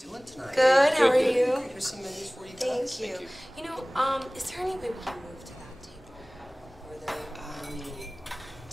you doing tonight? Good, how are you? Here's some menus for you Thank guys. you. You know, um, is there any way we can move to that table? Or there, Um,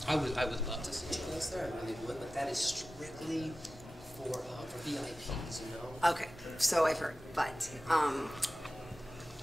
I would, I would love to sit you guys there. I really would, but that is strictly for uh, for VIPs. You know. Okay, so I've heard, but um,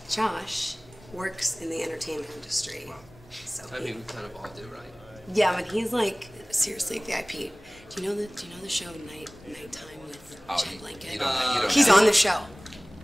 Josh works in the entertainment industry. So I mean, we kind of all do, right? Yeah, but he's like seriously VIP. Do you know the Do you know the show Night Nighttime with Oh, Chad you- Blanket? you don't- you don't he's have on the show.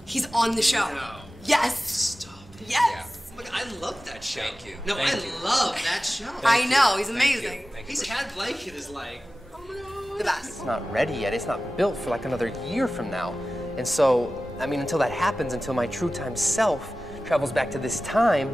He's on the show. No. Yes. Stop it. Yes. Look, oh I love that show. Thank you. No, Thank I you. love that show. I know. He's Thank amazing. you. Thank you. He's Chad Blanket is like. Oh the best. It's not ready yet. It's not built for like another year from now. And so, I mean, until that happens, until my true time self travels back to this time,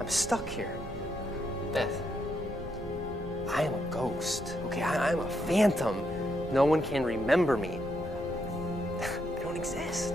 I'm stuck here. Beth, I am a ghost, okay? I, I'm a phantom. No one can remember me. I don't exist.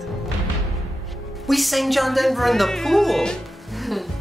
We sang John Denver in the pool.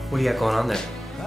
what do you got going on there?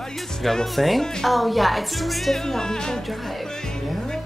You got a little thing? Oh yeah, it's still stiff in that Rico Drive. Yeah.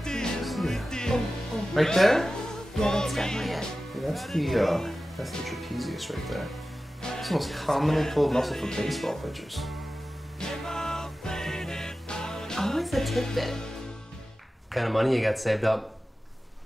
Right there? Yeah, that's definitely it. Yeah, that's the uh, that's the trapezius right there. It's the most commonly pulled muscle for baseball pitchers. Always a tidbit. Kind of money you got saved up?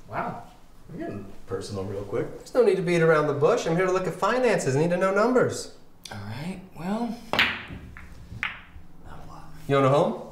Wow, we're getting personal real quick. There's no need to beat around the bush. I'm here to look at finances. I need to know numbers. All right. Well, not a lot. You own a home?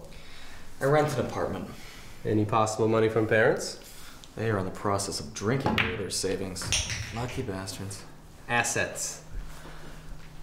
I rent an apartment. Any possible money from parents? They are in the process of drinking away their savings. Lucky bastards. Assets.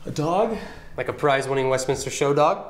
A dog? Like a prize winning Westminster show dog?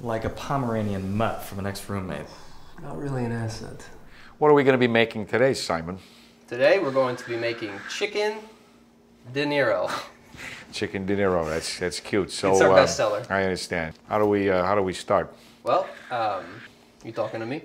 Like a Pomeranian mutt from an ex roommate. Not really an asset. What are we going to be making today, Simon? Today we're going to be making chicken De Niro. Chicken De Niro. That's that's cute. So It's our uh, bestseller. I understand. How do we uh, how do we start? Well, um, you talking to me?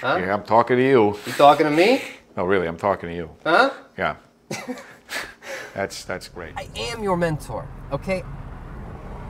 Huh? Yeah, I'm talking to you. You talking to me? No, really, I'm talking to you. Huh? Yeah. that's that's great. I am your mentor, okay?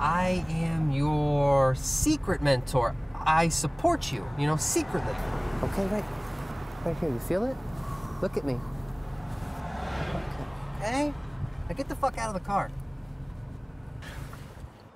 I am your secret mentor. I support you, you know, secretly. Okay, right, right here. You feel it? Look at me. Okay. Now get the fuck out of the car.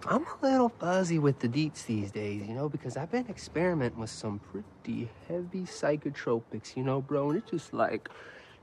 I'm a little fuzzy with the deets these days, you know, because I've been experimenting with some pretty heavy psychotropics, you know, bro, and it just like,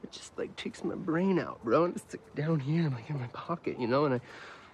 it just like takes my brain out, bro, and it's like down here, I'm like in my pocket, you know, and I,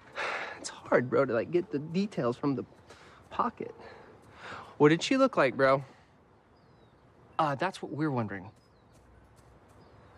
it's hard, bro, to like get the details from the pocket. What did she look like, bro? Uh, that's what we're wondering.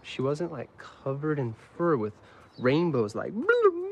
She wasn't like covered in fur with rainbows like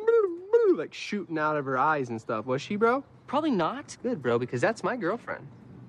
like shooting out of her eyes and stuff, was she, bro? Probably not. Good, bro, because that's my girlfriend.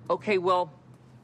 Okay, well,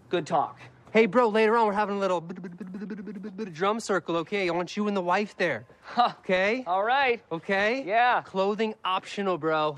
good talk. Hey, bro, later on we're having a little bit, bit, bit, bit, bit, bit, bit, bit drum circle, okay? I want you and the wife there. Okay? All right. Okay? Yeah. Clothing optional, bro.